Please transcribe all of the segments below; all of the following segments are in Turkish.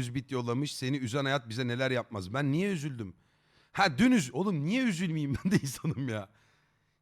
100 bit yollamış. Seni üzen hayat bize neler yapmaz. Ben niye üzüldüm? Ha dün üz... Oğlum niye üzülmeyeyim ben de insanım ya.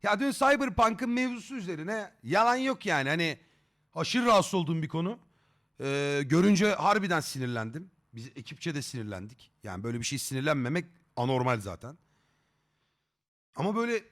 Ya dün Cyberpunk'ın mevzusu üzerine yalan yok yani. Hani aşırı rahatsız olduğum bir konu. Ee, görünce harbiden sinirlendim. Biz ekipçe de sinirlendik. Yani böyle bir şey sinirlenmemek anormal zaten. Ama böyle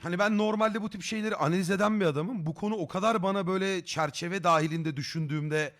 hani ben normalde bu tip şeyleri analiz eden bir adamım. Bu konu o kadar bana böyle çerçeve dahilinde düşündüğümde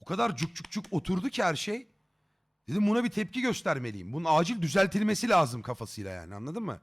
o kadar cuk cuk cuk oturdu ki her şey. Dedim buna bir tepki göstermeliyim. Bunun acil düzeltilmesi lazım kafasıyla yani anladın mı?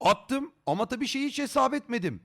Attım ama tabii şeyi hiç hesap etmedim.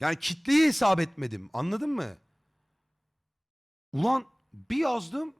Yani kitleyi hesap etmedim anladın mı? Ulan bir yazdım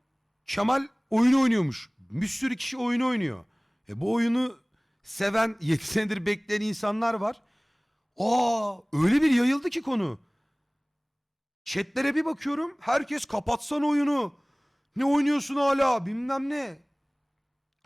Kemal oyunu oynuyormuş. Bir sürü kişi oyunu oynuyor. E bu oyunu seven 7 senedir bekleyen insanlar var. Aa öyle bir yayıldı ki konu. Chatlere bir bakıyorum. Herkes kapatsan oyunu. Ne oynuyorsun hala bilmem ne.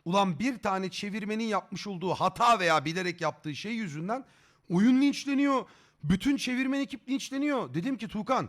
Ulan bir tane çevirmenin yapmış olduğu hata veya bilerek yaptığı şey yüzünden oyun linçleniyor. Bütün çevirmen ekip linçleniyor. Dedim ki Tuğkan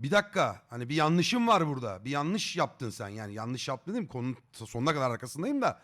bir dakika hani bir yanlışım var burada. Bir yanlış yaptın sen yani yanlış yaptın dedim. Konunun sonuna kadar arkasındayım da.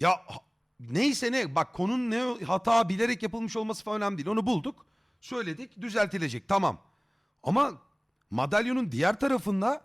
Ya neyse ne bak konunun ne hata bilerek yapılmış olması falan önemli değil. Onu bulduk. Söyledik düzeltilecek tamam. Ama madalyonun diğer tarafında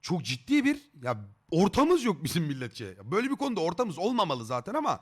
çok ciddi bir ya ortamız yok bizim milletçe. Böyle bir konuda ortamız olmamalı zaten ama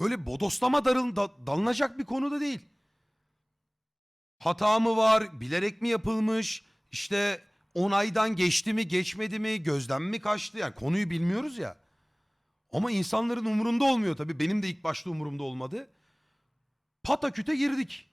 öyle bodoslama darıl, da- dalınacak bir konu da değil. Hata mı var? Bilerek mi yapılmış? İşte onaydan geçti mi, geçmedi mi? Gözden mi kaçtı? Yani konuyu bilmiyoruz ya. Ama insanların umurunda olmuyor tabii. Benim de ilk başta umurumda olmadı. Pataküte girdik.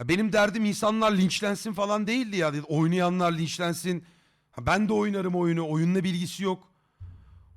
Ya benim derdim insanlar linçlensin falan değildi ya. Oynayanlar linçlensin. Ha ben de oynarım oyunu. Oyunla bilgisi yok.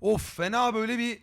Of fena böyle bir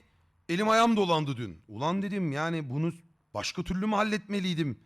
elim ayağım dolandı dün. Ulan dedim yani bunu başka türlü mü halletmeliydim?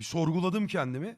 Bir sorguladım kendimi.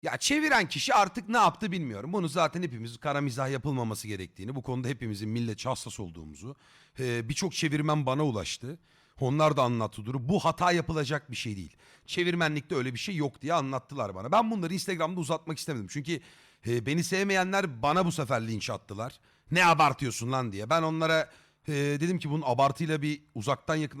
Ya çeviren kişi artık ne yaptı bilmiyorum. Bunu zaten hepimiz kara mizah yapılmaması gerektiğini, bu konuda hepimizin milletçe hassas olduğumuzu, e, birçok çevirmen bana ulaştı. Onlar da anlattı durumu. Bu hata yapılacak bir şey değil. Çevirmenlikte öyle bir şey yok diye anlattılar bana. Ben bunları Instagram'da uzatmak istemedim. Çünkü e, beni sevmeyenler bana bu sefer linç attılar. Ne abartıyorsun lan diye. Ben onlara e, dedim ki bunun abartıyla bir uzaktan yakın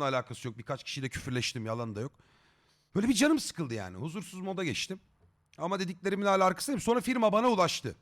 alakası yok. Birkaç kişiyle küfürleştim yalan da yok. Böyle bir canım sıkıldı yani. Huzursuz moda geçtim. Ama dediklerimin hala arkasındayım. Sonra firma bana ulaştı.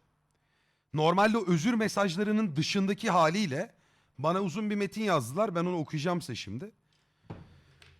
Normalde özür mesajlarının dışındaki haliyle bana uzun bir metin yazdılar. Ben onu okuyacağım size şimdi.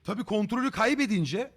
Tabii kontrolü kaybedince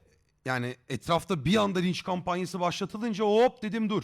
yani etrafta bir anda linç kampanyası başlatılınca hop dedim dur.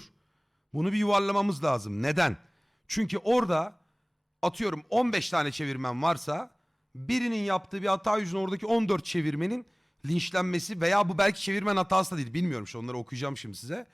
Bunu bir yuvarlamamız lazım. Neden? Çünkü orada atıyorum 15 tane çevirmen varsa birinin yaptığı bir hata yüzünden oradaki 14 çevirmenin linçlenmesi veya bu belki çevirmen hatası da değil bilmiyorum şu onları okuyacağım şimdi size.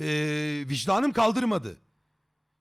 Ee, vicdanım kaldırmadı.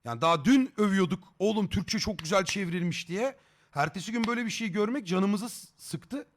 Yani daha dün övüyorduk oğlum Türkçe çok güzel çevrilmiş diye. Ertesi gün böyle bir şey görmek canımızı sıktı.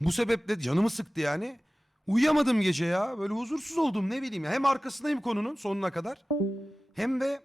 Bu sebeple canımı sıktı yani. Uyuyamadım gece ya. Böyle huzursuz oldum ne bileyim ya. Hem arkasındayım konunun sonuna kadar. Hem de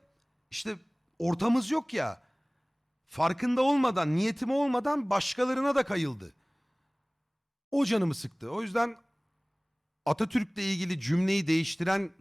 işte ortamız yok ya. Farkında olmadan, niyetimi olmadan başkalarına da kayıldı. O canımı sıktı. O yüzden Atatürk'le ilgili cümleyi değiştiren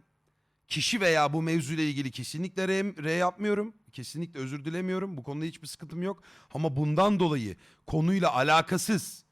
kişi veya bu mevzuyla ilgili kesinlikle re, re yapmıyorum. Kesinlikle özür dilemiyorum. Bu konuda hiçbir sıkıntım yok. Ama bundan dolayı konuyla alakasız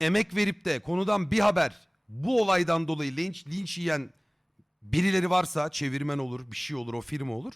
emek verip de konudan bir haber bu olaydan dolayı linç, linç yiyen birileri varsa çevirmen olur, bir şey olur, o firma olur.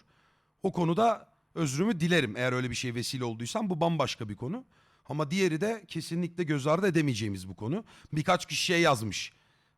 O konuda özrümü dilerim. Eğer öyle bir şey vesile olduysam bu bambaşka bir konu. Ama diğeri de kesinlikle göz ardı edemeyeceğimiz bu konu. Birkaç kişi şey yazmış.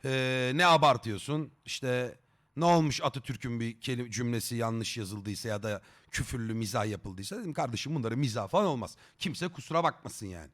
Ee, ne abartıyorsun? İşte ne olmuş Atatürk'ün bir kelime, cümlesi yanlış yazıldıysa ya da küfürlü mizah yapıldıysa dedim kardeşim bunları mizah falan olmaz. Kimse kusura bakmasın yani.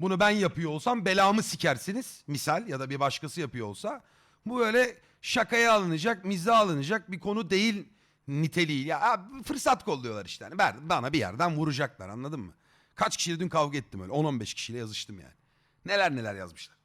Bunu ben yapıyor olsam belamı sikersiniz misal ya da bir başkası yapıyor olsa. Bu böyle şakaya alınacak, mizah alınacak bir konu değil niteliği. Ya fırsat kolluyorlar işte. Yani ben- bana bir yerden vuracaklar anladın mı? Kaç kişiyle dün kavga ettim öyle. 10-15 kişiyle yazıştım yani. Neler neler yazmışlar.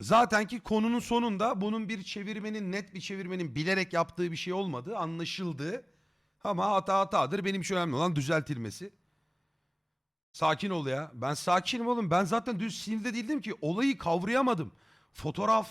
Zaten ki konunun sonunda bunun bir çevirmenin net bir çevirmenin bilerek yaptığı bir şey olmadığı anlaşıldı. Ama hata hatadır. Benim için önemli olan düzeltilmesi. Sakin ol ya. Ben sakinim oğlum. Ben zaten dün sinirde değildim ki. Olayı kavrayamadım. Fotoğraf,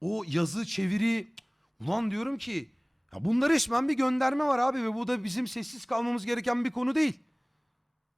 o yazı, çeviri. Ulan diyorum ki Ya bunda resmen bir gönderme var abi ve bu da bizim sessiz kalmamız gereken bir konu değil.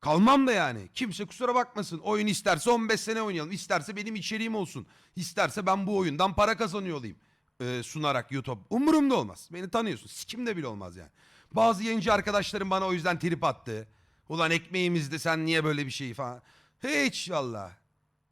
Kalmam da yani. Kimse kusura bakmasın. Oyun isterse 15 sene oynayalım. İsterse benim içeriğim olsun. İsterse ben bu oyundan para kazanıyor olayım. Ee, sunarak YouTube. Umurumda olmaz. Beni tanıyorsun. Sikimde bile olmaz yani. Bazı yayıncı arkadaşlarım bana o yüzden trip attı. Ulan ekmeğimizde sen niye böyle bir şey falan. Hiç valla.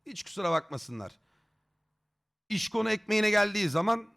Hiç kusura bakmasınlar. İş konu ekmeğine geldiği zaman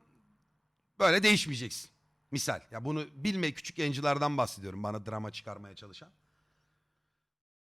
böyle değişmeyeceksin. Misal. Ya bunu bilme küçük yayıncılardan bahsediyorum bana drama çıkarmaya çalışan.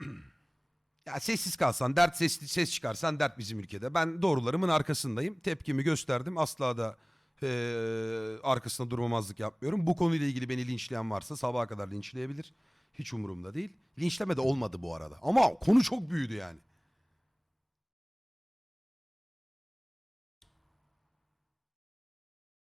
ya sessiz kalsan, dert ses, ses çıkarsan dert bizim ülkede. Ben doğrularımın arkasındayım. Tepkimi gösterdim. Asla da eee, arkasında durmamazlık yapmıyorum. Bu konuyla ilgili beni linçleyen varsa sabaha kadar linçleyebilir. Hiç umurumda değil. Linçleme de olmadı bu arada. Ama konu çok büyüdü yani.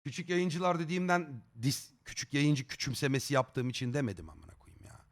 Küçük yayıncılar dediğimden dis, küçük yayıncı küçümsemesi yaptığım için demedim amına koyayım ya.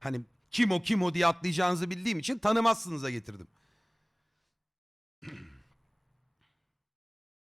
Hani kim o kim o diye atlayacağınızı bildiğim için tanımazsınıza getirdim.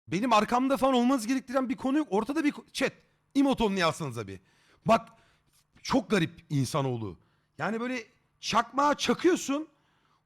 Benim arkamda falan olmanız gerektiren bir konu yok. Ortada bir chat. İmotonunu yazsanıza bir. Bak çok garip insanoğlu. Yani böyle çakmağa çakıyorsun.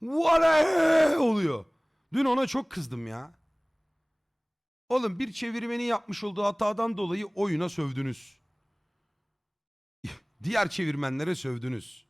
Vale oluyor. Dün ona çok kızdım ya. Oğlum bir çevirmenin yapmış olduğu hatadan dolayı oyuna sövdünüz. Diğer çevirmenlere sövdünüz.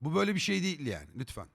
Bu böyle bir şey değil yani lütfen.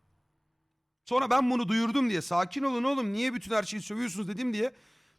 Sonra ben bunu duyurdum diye sakin olun oğlum niye bütün her şeyi sövüyorsunuz dedim diye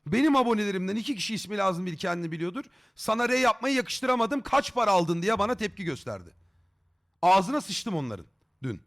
benim abonelerimden iki kişi ismi lazım bir kendini biliyordur. Sana R yapmayı yakıştıramadım kaç para aldın diye bana tepki gösterdi. Ağzına sıçtım onların dün.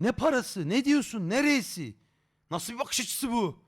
Ne parası ne diyorsun neresi? Nasıl bir bakış açısı bu?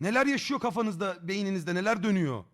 Neler yaşıyor kafanızda, beyninizde, neler dönüyor?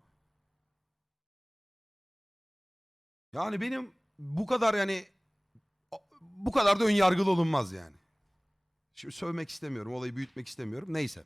Yani benim bu kadar yani bu kadar da ön yargılı olunmaz yani. Şimdi sövmek istemiyorum, olayı büyütmek istemiyorum. Neyse.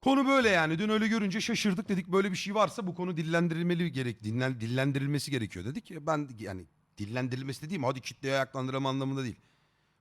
Konu böyle yani. Dün öyle görünce şaşırdık dedik böyle bir şey varsa bu konu dillendirilmeli gerek dinlen, dillendirilmesi gerekiyor dedik. Ben yani dillendirilmesi dediğim hadi kitleye ayaklandırım anlamında değil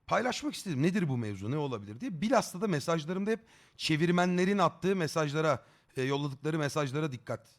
paylaşmak istedim. Nedir bu mevzu? Ne olabilir diye. Bilhassa da mesajlarımda hep çevirmenlerin attığı mesajlara, e, yolladıkları mesajlara dikkat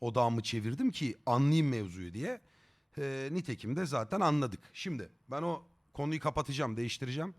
odağımı çevirdim ki anlayayım mevzuyu diye. E, nitekim de zaten anladık. Şimdi ben o konuyu kapatacağım, değiştireceğim.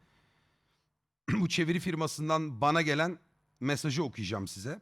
bu çeviri firmasından bana gelen mesajı okuyacağım size.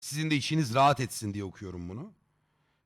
Sizin de içiniz rahat etsin diye okuyorum bunu.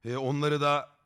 E, onları da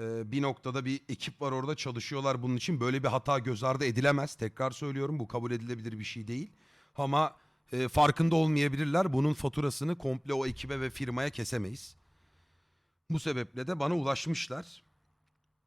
ee, bir noktada bir ekip var orada çalışıyorlar bunun için. Böyle bir hata göz ardı edilemez. Tekrar söylüyorum bu kabul edilebilir bir şey değil. Ama e, farkında olmayabilirler. Bunun faturasını komple o ekibe ve firmaya kesemeyiz. Bu sebeple de bana ulaşmışlar.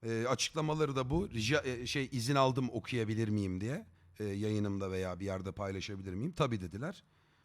E, açıklamaları da bu. Rica, e, şey izin aldım okuyabilir miyim diye. E, yayınımda veya bir yerde paylaşabilir miyim? Tabii dediler.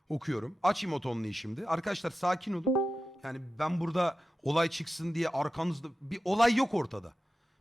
Okuyorum. Açayım o tonluyu şimdi. Arkadaşlar sakin olun. Yani ben burada olay çıksın diye arkanızda bir olay yok ortada.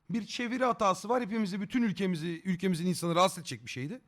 Bir çeviri hatası var. Hepimizi bütün ülkemizi ülkemizin insanı rahatsız edecek bir şeydi.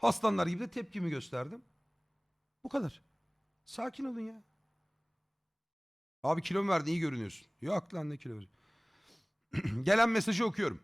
Aslanlar gibi de tepkimi gösterdim. Bu kadar. Sakin olun ya. Abi kilo mu verdin iyi görünüyorsun. Yok lan ne kilo verdin. Gelen mesajı okuyorum.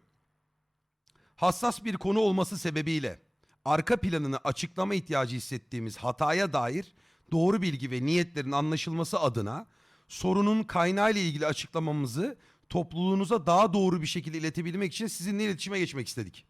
Hassas bir konu olması sebebiyle arka planını açıklama ihtiyacı hissettiğimiz hataya dair doğru bilgi ve niyetlerin anlaşılması adına sorunun kaynağı ile ilgili açıklamamızı topluluğunuza daha doğru bir şekilde iletebilmek için sizinle iletişime geçmek istedik.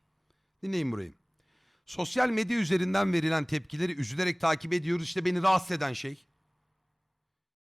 Dinleyin burayı. Sosyal medya üzerinden verilen tepkileri üzülerek takip ediyoruz. İşte beni rahatsız eden şey.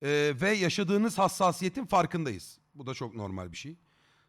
Ee, ve yaşadığınız hassasiyetin farkındayız. Bu da çok normal bir şey.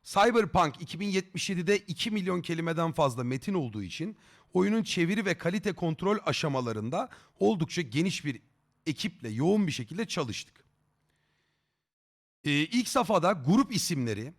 Cyberpunk 2077'de 2 milyon kelimeden fazla metin olduğu için oyunun çeviri ve kalite kontrol aşamalarında oldukça geniş bir ekiple yoğun bir şekilde çalıştık. Ee, ilk safhada grup isimleri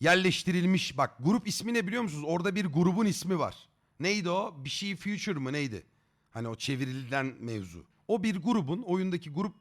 yerleştirilmiş. Bak grup ismi ne biliyor musunuz? Orada bir grubun ismi var. Neydi o? Bir şey Future mı neydi? Hani o çevrilen mevzu. O bir grubun, oyundaki grup,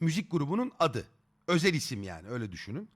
müzik grubunun adı. Özel isim yani öyle düşünün.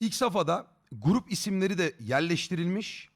İlk safhada grup isimleri de yerleştirilmiş.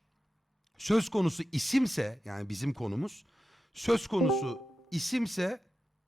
Söz konusu isimse yani bizim konumuz. Söz konusu isimse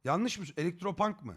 yanlış mı? Elektropunk mı?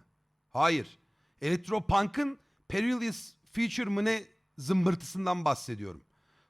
Hayır. Elektropunk'ın Perilous Feature mı ne zımbırtısından bahsediyorum.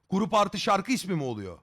Grup artı şarkı ismi mi oluyor?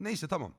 Neyse tamam.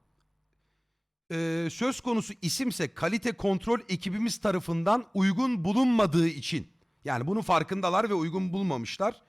Ee, söz konusu isimse kalite kontrol ekibimiz tarafından uygun bulunmadığı için yani bunun farkındalar ve uygun bulmamışlar.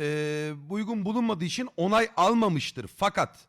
Ee, uygun bulunmadığı için onay almamıştır. Fakat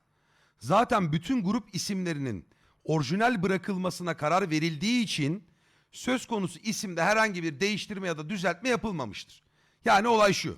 zaten bütün grup isimlerinin orijinal bırakılmasına karar verildiği için söz konusu isimde herhangi bir değiştirme ya da düzeltme yapılmamıştır. Yani olay şu.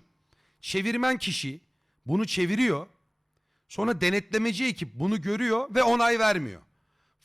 Çevirmen kişi bunu çeviriyor. Sonra denetlemeci ekip bunu görüyor ve onay vermiyor.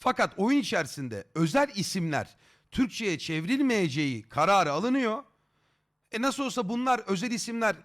Fakat oyun içerisinde özel isimler Türkçe'ye çevrilmeyeceği kararı alınıyor. E nasıl olsa bunlar özel isimler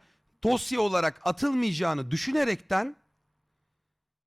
dosya olarak atılmayacağını düşünerekten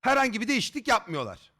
herhangi bir değişiklik yapmıyorlar.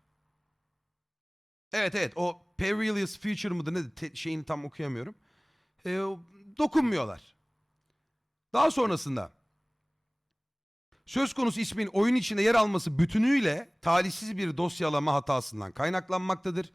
Evet evet o Perilous Future mıdır ne te- şeyini tam okuyamıyorum. E, dokunmuyorlar. Daha sonrasında söz konusu ismin oyun içinde yer alması bütünüyle talihsiz bir dosyalama hatasından kaynaklanmaktadır.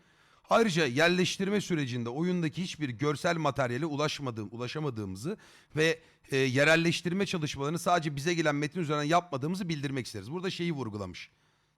Ayrıca yerleştirme sürecinde oyundaki hiçbir görsel materyale ulaşmadığım, ulaşamadığımızı ve e, yerelleştirme çalışmalarını sadece bize gelen metin üzerinden yapmadığımızı bildirmek isteriz. Burada şeyi vurgulamış.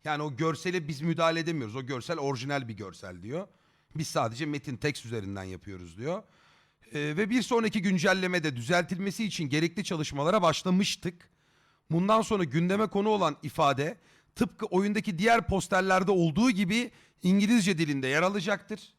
Yani o görsele biz müdahale edemiyoruz. O görsel orijinal bir görsel diyor. Biz sadece metin tekst üzerinden yapıyoruz diyor. E, ve bir sonraki güncellemede düzeltilmesi için gerekli çalışmalara başlamıştık. Bundan sonra gündeme konu olan ifade tıpkı oyundaki diğer posterlerde olduğu gibi İngilizce dilinde yer alacaktır.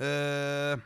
Ee,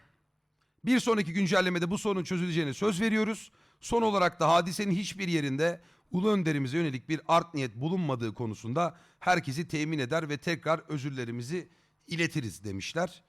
bir sonraki güncellemede bu sorunun çözüleceğine söz veriyoruz. Son olarak da hadisenin hiçbir yerinde Ulu Önderimize yönelik bir art niyet bulunmadığı konusunda herkesi temin eder ve tekrar özürlerimizi iletiriz demişler.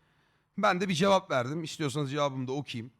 Ben de bir cevap verdim. İstiyorsanız cevabımı da okuyayım.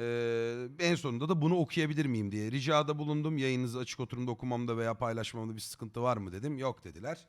Ee, en sonunda da bunu okuyabilir miyim diye ricada bulundum. Yayınınızı açık oturumda okumamda veya paylaşmamda bir sıkıntı var mı dedim. Yok dediler.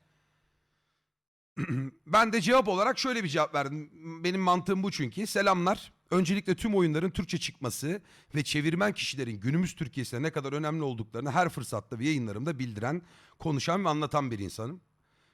ben de cevap olarak şöyle bir cevap verdim. Benim mantığım bu çünkü. Selamlar. Öncelikle tüm oyunların Türkçe çıkması ve çevirmen kişilerin günümüz Türkiye'sine ne kadar önemli olduklarını her fırsatta ve yayınlarımda bildiren, konuşan ve anlatan bir insanım.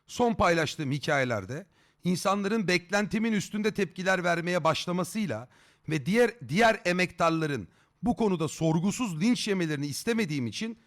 Son paylaştığım hikayelerde insanların beklentimin üstünde tepkiler vermeye başlamasıyla ve diğer diğer emektarların bu konuda sorgusuz linç yemelerini istemediğim için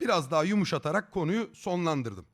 biraz daha yumuşatarak konuyu sonlandırdım.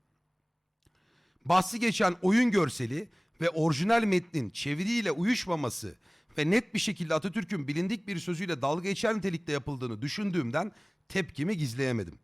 Bahsi geçen oyun görseli ve orijinal metnin çeviriyle uyuşmaması ve net bir şekilde Atatürk'ün bilindik bir sözüyle dalga geçer nitelikte yapıldığını düşündüğümden tepkimi gizleyemedim.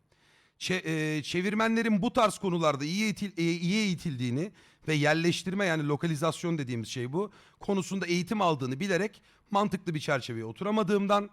E, çevirmenlerin bu tarz konularda iyi, eğitil- e, iyi eğitildiğini ve yerleştirme yani lokalizasyon dediğimiz şey bu konusunda eğitim aldığını bilerek mantıklı bir çerçeveye oturamadığımdan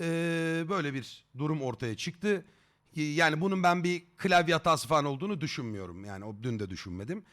e, böyle bir durum ortaya çıktı. Yani bunun ben bir klavye hatası falan olduğunu düşünmüyorum. Yani o dün de düşünmedim.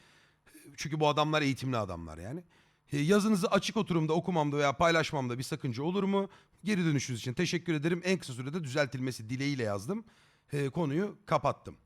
Çünkü bu adamlar eğitimli adamlar yani. Yazınızı açık oturumda okumamda veya paylaşmamda bir sakınca olur mu? Geri dönüşünüz için teşekkür ederim. En kısa sürede düzeltilmesi dileğiyle yazdım. E, konuyu kapattım.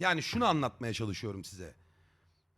Yani şunu anlatmaya çalışıyorum size.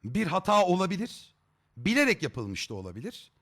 Bir hata olabilir. Bilerek yapılmış da olabilir.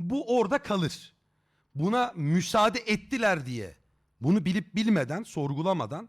Bu orada kalır. Buna müsaade ettiler diye bunu bilip bilmeden, sorgulamadan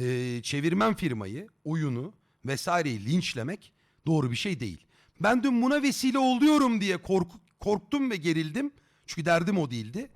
e, çevirmen firmayı, oyunu vesaireyi linçlemek doğru bir şey değil. Ben dün buna vesile oluyorum diye korku- korktum ve gerildim. Çünkü derdim o değildi.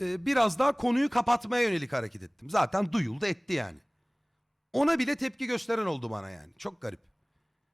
E, biraz daha konuyu kapatmaya yönelik hareket ettim. Zaten duyuldu etti yani. Ona bile tepki gösteren oldu bana yani. Çok garip.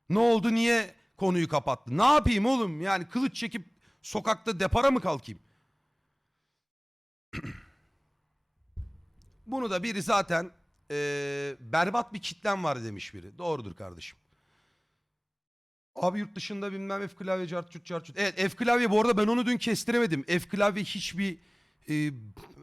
Ne oldu niye konuyu kapattı? Ne yapayım oğlum? Yani kılıç çekip sokakta depara mı kalkayım? Bunu da biri zaten eee, berbat bir kitlem var demiş biri. Doğrudur kardeşim. Abi yurt dışında bilmem F klavye cartçut cartçut. Evet F klavye bu arada ben onu dün kestiremedim. F klavye hiçbir e,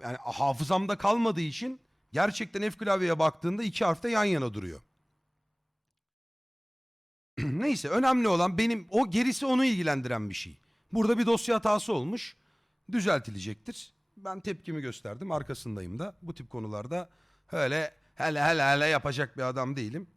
yani hafızamda kalmadığı için gerçekten F klavyeye baktığında iki harfte yan yana duruyor. Neyse önemli olan benim o gerisi onu ilgilendiren bir şey. Burada bir dosya hatası olmuş. Düzeltilecektir. Ben tepkimi gösterdim. Arkasındayım da. Bu tip konularda öyle hele hele hele yapacak bir adam değilim.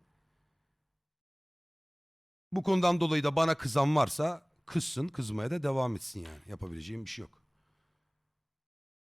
Bu konudan dolayı da bana kızan varsa kızsın, kızmaya da devam etsin yani. Yapabileceğim bir şey yok.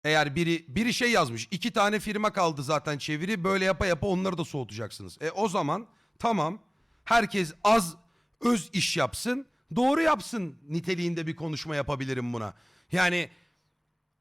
Eğer biri biri şey yazmış. iki tane firma kaldı zaten çeviri. Böyle yapa yapa onları da soğutacaksınız. E o zaman tamam. Herkes az öz iş yapsın. Doğru yapsın niteliğinde bir konuşma yapabilirim buna. Yani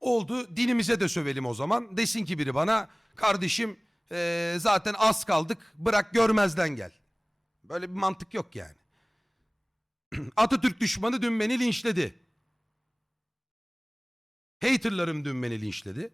oldu dinimize de sövelim o zaman. Desin ki biri bana kardeşim eee, zaten az kaldık bırak görmezden gel. Böyle bir mantık yok yani. Atatürk düşmanı dün beni linçledi. Haterlarım dün beni linçledi.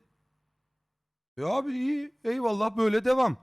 E abi iyi eyvallah böyle devam.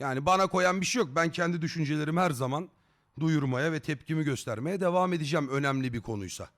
Yani bana koyan bir şey yok. Ben kendi düşüncelerimi her zaman duyurmaya ve tepkimi göstermeye devam edeceğim önemli bir konuysa.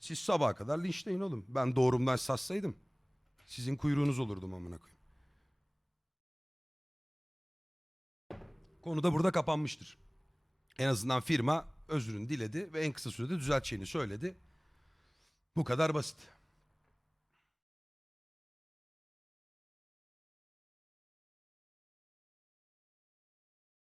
Siz sabaha kadar linçleyin oğlum. Ben doğrumdan sassaydım. Sizin kuyruğunuz olurdum amına koyayım. Konu da burada kapanmıştır. En azından firma özrünü diledi ve en kısa sürede düzelteceğini söyledi. Bu kadar basit.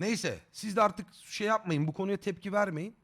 Neyse siz de artık şey yapmayın bu konuya tepki vermeyin.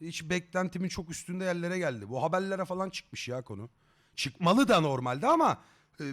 Hiç beklentimin çok üstünde yerlere geldi. Bu haberlere falan çıkmış ya konu. Çıkmalı da normalde ama e,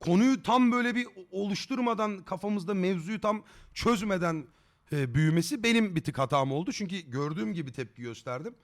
konuyu tam böyle bir oluşturmadan kafamızda mevzuyu tam çözmeden e, büyümesi benim bir tık hatam oldu. Çünkü gördüğüm gibi tepki gösterdim.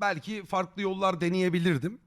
Belki farklı yollar deneyebilirdim.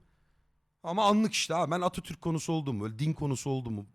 Ama anlık işte ha ben Atatürk konusu oldum böyle din konusu oldu mu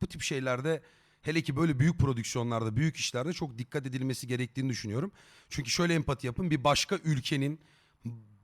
bu tip şeylerde hele ki böyle büyük prodüksiyonlarda büyük işlerde çok dikkat edilmesi gerektiğini düşünüyorum. Çünkü şöyle empati yapın bir başka ülkenin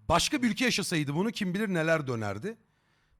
başka bir ülke yaşasaydı bunu kim bilir neler dönerdi.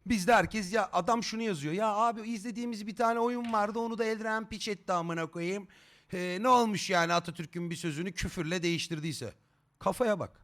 Bizde herkes ya adam şunu yazıyor. Ya abi izlediğimiz bir tane oyun vardı onu da Eldiren piç etti amına koyayım. Ee, ne olmuş yani Atatürk'ün bir sözünü küfürle değiştirdiyse. Kafaya bak.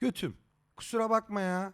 Götüm. Kusura bakma ya.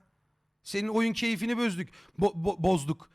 Senin oyun keyfini bozduk. Bo- bo- bozduk.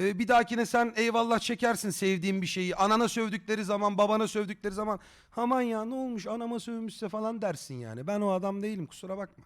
Ee, bir dahakine sen eyvallah çekersin sevdiğin bir şeyi. Anana sövdükleri zaman, babana sövdükleri zaman aman ya ne olmuş anama sövmüşse falan dersin yani. Ben o adam değilim kusura bakma.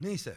Neyse.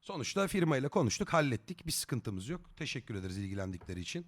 Sonuçta firmayla konuştuk, hallettik. Bir sıkıntımız yok. Teşekkür ederiz ilgilendikleri için.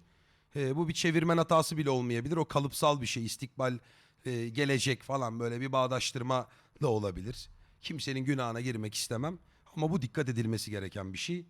Ee, bu bir çevirmen hatası bile olmayabilir. O kalıpsal bir şey. istikbal, e, gelecek falan böyle bir bağdaştırma da olabilir. Kimsenin günahına girmek istemem. Ama bu dikkat edilmesi gereken bir şey.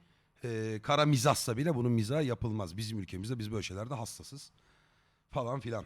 Ee, kara mizahsa bile bunun mizahı yapılmaz. Bizim ülkemizde biz böyle şeylerde hassasız. Falan filan.